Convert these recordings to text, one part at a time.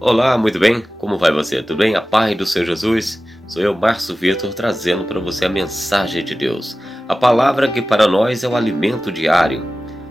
Olá, muito bem? Como vai você? Tudo bem? A paz do Senhor Jesus? Sou eu, Márcio Vitor, trazendo para você a mensagem de Deus. A palavra que para nós é o alimento diário.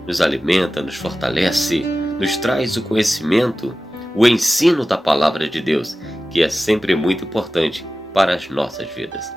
Nos alimenta, nos fortalece, nos traz o conhecimento, o ensino da palavra de Deus, que é sempre muito importante para as nossas vidas.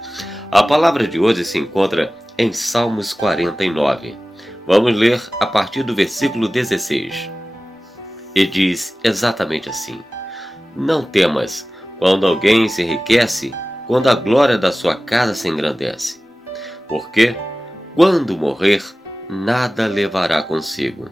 A palavra de hoje se encontra em Salmos 49. Vamos ler a partir do versículo 16. E diz exatamente assim: não temas quando alguém se enriquece, quando a glória da sua casa se engrandece. Porque, quando morrer, nada levará consigo,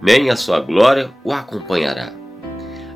nem a sua glória o acompanhará.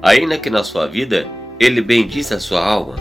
Ainda que na sua vida ele bendice a sua alma,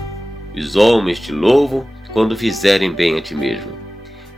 os homens te louvam quando fizerem bem a ti mesmo.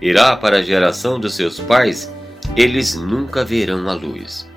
Irá para a geração dos seus pais, eles nunca verão a luz.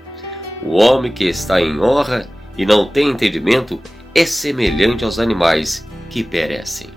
O homem que está em honra e não tem entendimento, é semelhante aos animais que perecem.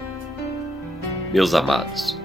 Meus amados,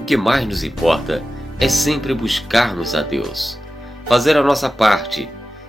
o que mais nos importa é sempre buscarmos a Deus, fazer a nossa parte,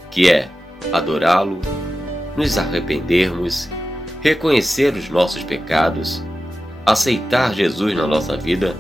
que é adorá-lo, nos arrependermos, reconhecer os nossos pecados, aceitar Jesus na nossa vida,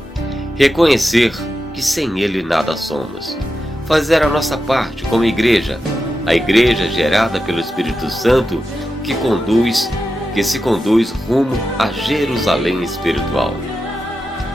reconhecer que sem Ele nada somos, fazer a nossa parte como igreja, a igreja gerada pelo Espírito Santo que conduz, que se conduz rumo a Jerusalém espiritual.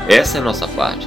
Essa é a nossa parte.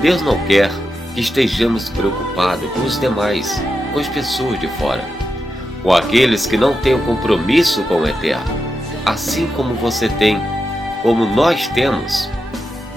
Deus não quer que estejamos preocupados com os demais, com as pessoas de fora, com aqueles que não têm um compromisso com o eterno, assim como você tem, como nós temos.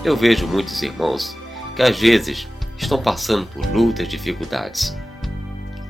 Eu vejo muitos irmãos que às vezes estão passando por lutas, dificuldades.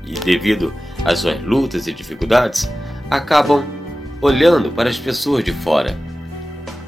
E devido às suas lutas e dificuldades, acabam olhando para as pessoas de fora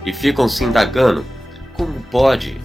e ficam se indagando: como pode?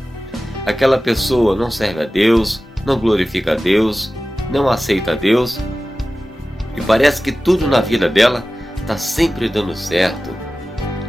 Aquela pessoa não serve a Deus, não glorifica a Deus, não aceita a Deus e parece que tudo na vida dela está sempre dando certo.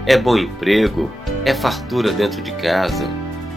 É bom emprego, é fartura dentro de casa,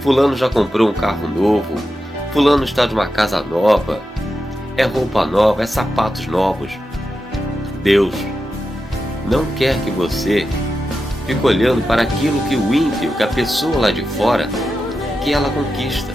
Fulano já comprou um carro novo, Fulano está de uma casa nova, é roupa nova, é sapatos novos. Deus não quer que você fique olhando para aquilo que o ímpio, que a pessoa lá de fora, que ela conquista.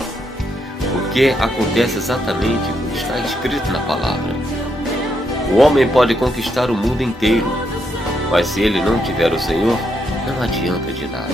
Porque acontece exatamente o que está escrito na palavra. O homem pode conquistar o mundo inteiro, mas se ele não tiver o Senhor, não adianta de nada.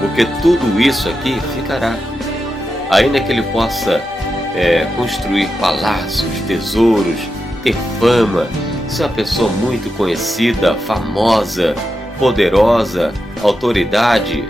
Porque tudo isso aqui ficará. Ainda que ele possa é, construir palácios, tesouros, ter fama, se é uma pessoa muito conhecida, famosa, poderosa, autoridade,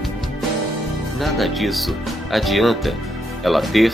nada disso adianta ela ter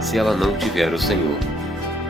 se ela não tiver o Senhor.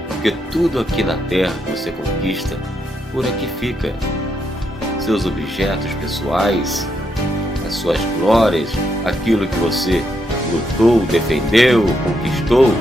Porque tudo aqui na terra que você conquista, por aqui fica. Seus objetos pessoais, as suas glórias, aquilo que você lutou, defendeu, conquistou,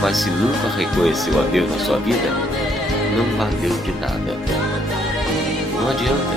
mas se nunca reconheceu a Deus na sua vida, não valeu de nada. Não adianta.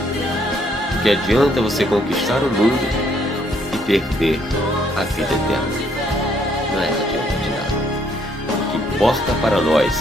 O que adianta você conquistar o mundo e perder a vida eterna. Não é adianta de nada. O que importa para nós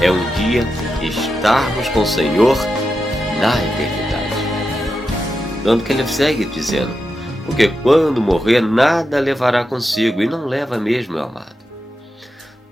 é um dia estarmos com o Senhor na eternidade. Tanto que ele segue dizendo: Porque quando morrer, nada levará consigo, e não leva mesmo, meu amado.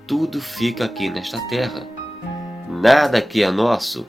Tudo fica aqui nesta terra nada aqui é nosso.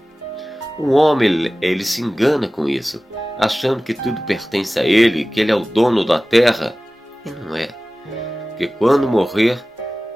O homem, ele se engana com isso, achando que tudo pertence a ele, que ele é o dono da terra. E não é. Porque quando morrer,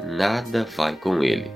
nada vai com ele.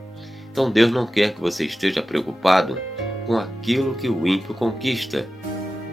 Então Deus não quer que você esteja preocupado com aquilo que o ímpio conquista,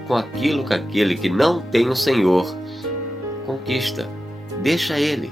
com aquilo que aquele que não tem o Senhor conquista. Deixa ele.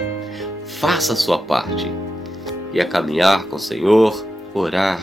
Faça a sua parte. E a caminhar com o Senhor, orar,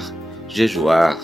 jejuar,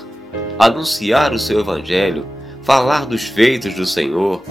anunciar o seu evangelho, falar dos feitos do Senhor,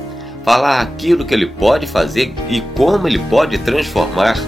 falar aquilo que ele pode fazer e como ele pode transformar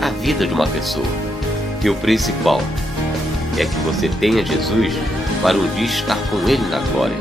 a vida de uma pessoa. E o principal é que você tenha Jesus para um dia estar com ele na glória.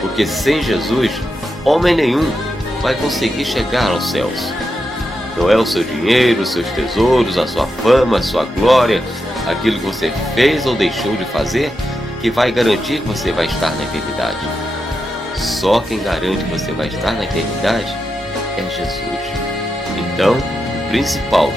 Porque sem Jesus, homem nenhum vai conseguir chegar aos céus. Não é o seu dinheiro, os seus tesouros, a sua fama, a sua glória, aquilo que você fez ou deixou de fazer que vai garantir que você vai estar na eternidade. Só quem garante que você vai estar na eternidade é Jesus. Então, o principal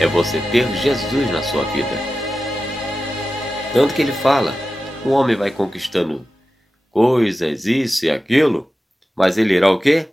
é você ter Jesus na sua vida. Tanto que ele fala: o homem vai conquistando coisas, isso e aquilo, mas ele irá o quê?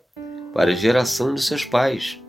Para a geração dos seus pais.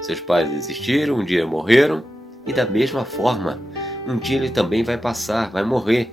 Seus pais existiram, um dia morreram, e da mesma forma, um dia ele também vai passar, vai morrer.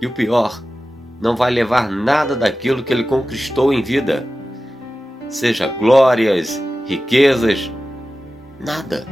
E o pior, não vai levar nada daquilo que ele conquistou em vida. Seja glórias, riquezas, nada.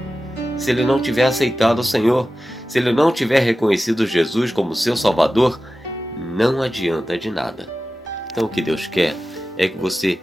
Se ele não tiver aceitado o Senhor, se ele não tiver reconhecido Jesus como seu Salvador, não adianta de nada. Então o que Deus quer é que você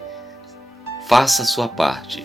faça a sua parte,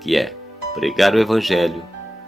que é pregar o Evangelho,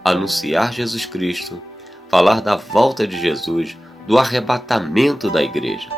anunciar Jesus Cristo, falar da volta de Jesus, do arrebatamento da igreja.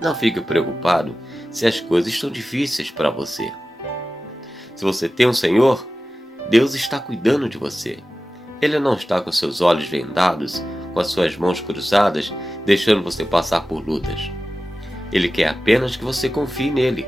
Não fique preocupado se as coisas estão difíceis para você. Se você tem um Senhor, Deus está cuidando de você. Ele não está com seus olhos vendados, com as suas mãos cruzadas, deixando você passar por lutas. Ele quer apenas que você confie nele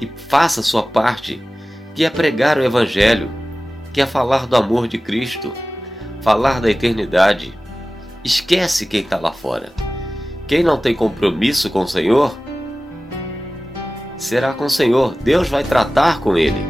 e faça a sua parte, que é pregar o Evangelho, que é falar do amor de Cristo, falar da eternidade. Esquece quem está lá fora. Quem não tem compromisso com o Senhor, será com o Senhor. Deus vai tratar com ele.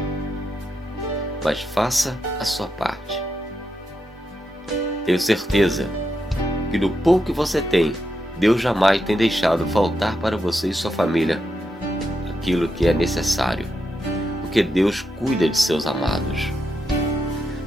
Mas faça a sua parte. Tenho certeza que do pouco que você tem, Deus jamais tem deixado faltar para você e sua família aquilo que é necessário, porque Deus cuida de seus amados.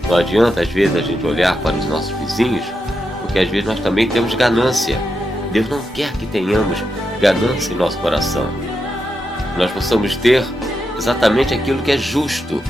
Não adianta às vezes a gente olhar para os nossos vizinhos, porque às vezes nós também temos ganância. Deus não quer que tenhamos ganância em nosso coração. Nós possamos ter exatamente aquilo que é justo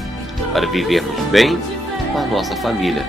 para vivermos bem com a nossa família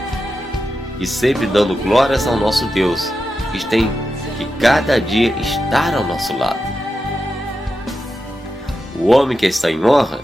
e sempre dando glórias ao nosso Deus, que tem que cada dia estar ao nosso lado. O homem que está em honra,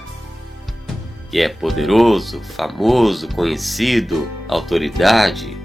que é poderoso, famoso, conhecido, autoridade,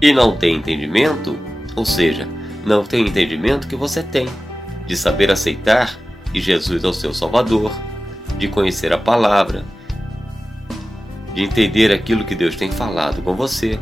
e não tem entendimento, ou seja, não tem entendimento que você tem, de saber aceitar que Jesus é o seu Salvador, de conhecer a palavra, de entender aquilo que Deus tem falado com você,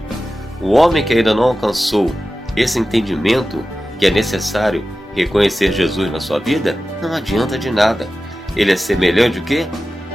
o homem que ainda não alcançou esse entendimento que é necessário reconhecer Jesus na sua vida, não adianta de nada. Ele é semelhante o quê?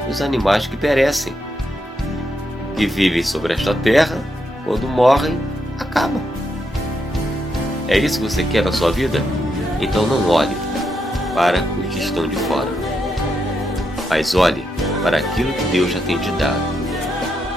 Os animais que perecem, que vivem sobre esta terra, quando morrem, acabam. É isso que você quer na sua vida? Então não olhe para os que estão de fora, mas olhe para aquilo que Deus já tem te dado.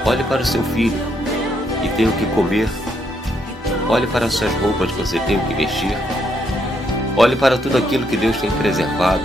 Olhe para o seu filho e tem o que comer Olhe para as suas roupas que você tem que vestir. Olhe para tudo aquilo que Deus tem preservado.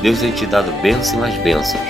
Deus tem te dado bênçãos e mais bênçãos.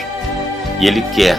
E Ele quer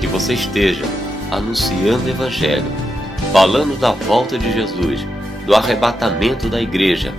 que você esteja anunciando o Evangelho, falando da volta de Jesus, do arrebatamento da igreja,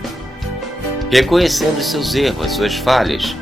reconhecendo seus erros, as suas falhas.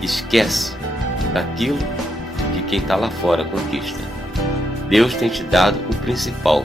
Esquece daquilo que quem está lá fora conquista. Deus tem te dado o principal,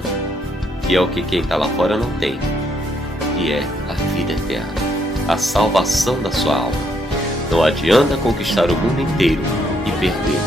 que é o que quem está lá fora não tem, que é a vida eterna, a salvação da sua alma. Não adianta conquistar o mundo inteiro e perder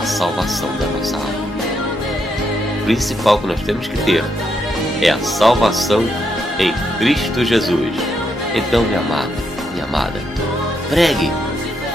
a salvação da nossa alma. Principal que nós temos que ter é a salvação em Cristo Jesus. Então, minha amada, minha amada, pregue,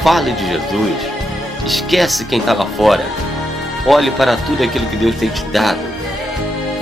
fale de Jesus, esquece quem está lá fora, olhe para tudo aquilo que Deus tem te dado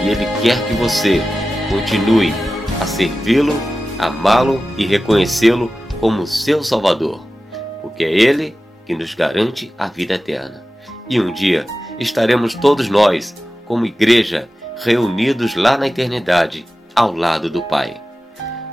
e Ele quer que você continue a servi-lo, amá-lo e reconhecê-lo como seu Salvador, porque é Ele que nos garante a vida eterna. E um dia estaremos todos nós, como igreja, reunidos lá na eternidade, ao lado do Pai.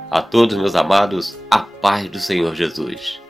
A todos, meus amados, a paz do Senhor Jesus.